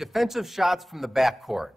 defensive shots from the backcourt.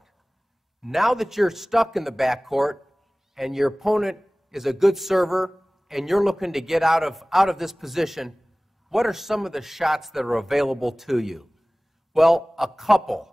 Now that you're stuck in the backcourt and your opponent is a good server and you're looking to get out of, out of this position, what are some of the shots that are available to you? Well, a couple.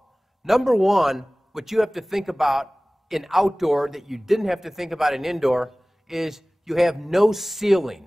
Number one, what you have to think about in outdoor that you didn't have to think about in indoor is you have no ceiling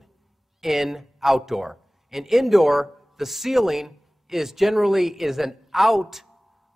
in outdoor. In indoor, the ceiling is generally is an out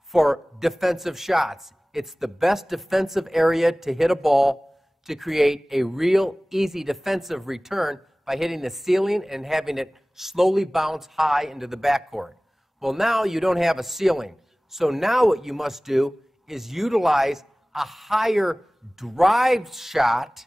for defensive shots. It's the best defensive area to hit a ball to create a real easy defensive return by hitting the ceiling and having it slowly bounce high into the backcourt. Well, now you don't have a ceiling. So now what you must do is utilize a higher drive shot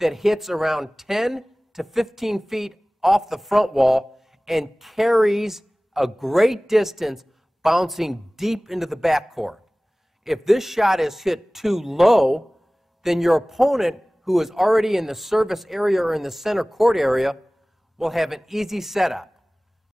that hits around 10 to 15 feet off the front wall and carries a great distance bouncing deep into the backcourt. If this shot is hit too low, then your opponent, who is already in the service area or in the center court area, will have an easy setup.